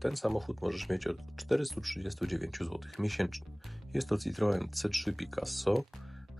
ten samochód możesz mieć od 439 zł miesięcznie. Jest to Citroen C3 Picasso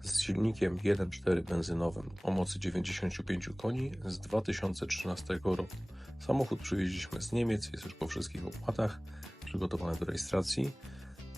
z silnikiem 1.4 benzynowym o mocy 95 koni z 2013 roku. Samochód przywieźliśmy z Niemiec, jest już po wszystkich opłatach, przygotowany do rejestracji.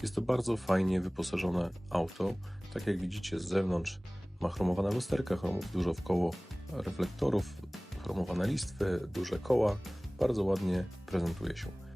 Jest to bardzo fajnie wyposażone auto. Tak jak widzicie z zewnątrz ma chromowane lusterka, chromów dużo w koło reflektorów, chromowane listwy, duże koła. Bardzo ładnie prezentuje się.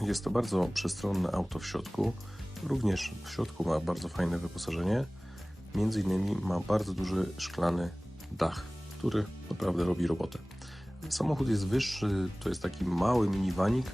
Jest to bardzo przestronne auto w środku. Również w środku ma bardzo fajne wyposażenie. Między innymi ma bardzo duży szklany dach, który naprawdę robi robotę. Samochód jest wyższy, to jest taki mały minivanik,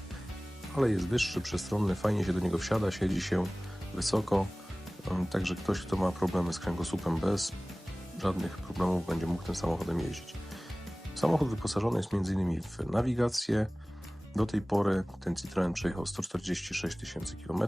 ale jest wyższy, przestronny, fajnie się do niego wsiada, siedzi się wysoko. Także ktoś, kto ma problemy z kręgosłupem, bez żadnych problemów będzie mógł tym samochodem jeździć. Samochód wyposażony jest m.in. w nawigację. Do tej pory ten Citroen przejechał 146 tysięcy km.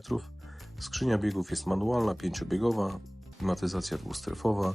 Skrzynia biegów jest manualna, pięciobiegowa, klimatyzacja dwustrefowa.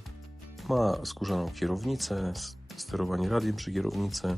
Ma skórzaną kierownicę, sterowanie radiem przy kierownicy.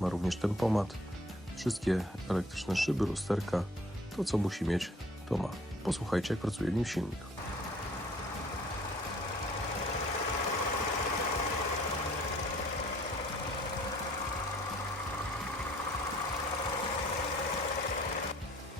Ma również tempomat. Wszystkie elektryczne szyby, lusterka. To, co musi mieć, to ma. Posłuchajcie, jak pracuje w nim silnik.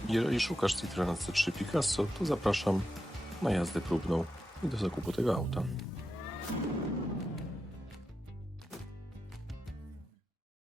Jeżeli szukasz Citroena C3 Picasso, to zapraszam na jazdę próbną i do zakupu tego auta.